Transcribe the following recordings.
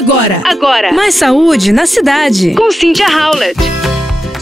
Agora, agora. Mais saúde na cidade. Com Cynthia Howlett.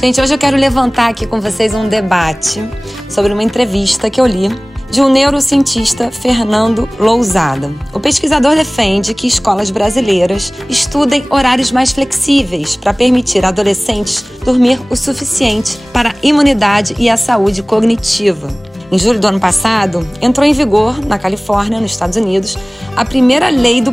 Gente, hoje eu quero levantar aqui com vocês um debate sobre uma entrevista que eu li de um neurocientista, Fernando Lousada. O pesquisador defende que escolas brasileiras estudem horários mais flexíveis para permitir a adolescentes dormir o suficiente para a imunidade e a saúde cognitiva. Em julho do ano passado, entrou em vigor, na Califórnia, nos Estados Unidos, a primeira lei do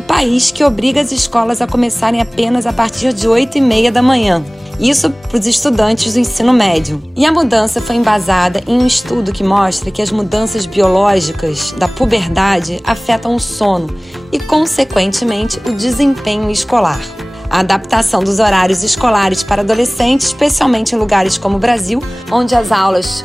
país que obriga as escolas a começarem apenas a partir de 8 e meia da manhã. Isso para os estudantes do ensino médio. E a mudança foi embasada em um estudo que mostra que as mudanças biológicas da puberdade afetam o sono e, consequentemente, o desempenho escolar. A adaptação dos horários escolares para adolescentes, especialmente em lugares como o Brasil, onde as aulas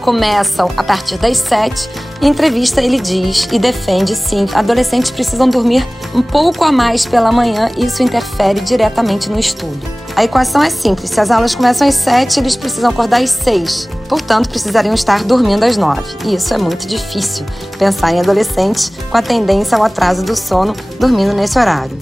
começam a partir das 7. Em entrevista, ele diz e defende sim, adolescentes precisam dormir um pouco a mais pela manhã e isso interfere diretamente no estudo. A equação é simples: se as aulas começam às 7, eles precisam acordar às 6. Portanto, precisariam estar dormindo às 9. E isso é muito difícil pensar em adolescentes com a tendência ao atraso do sono dormindo nesse horário.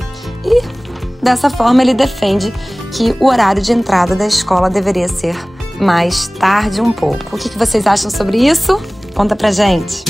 Dessa forma, ele defende que o horário de entrada da escola deveria ser mais tarde um pouco. O que vocês acham sobre isso? Conta pra gente.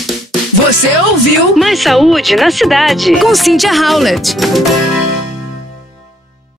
Você ouviu Mais saúde na cidade. Com Cynthia Howlett.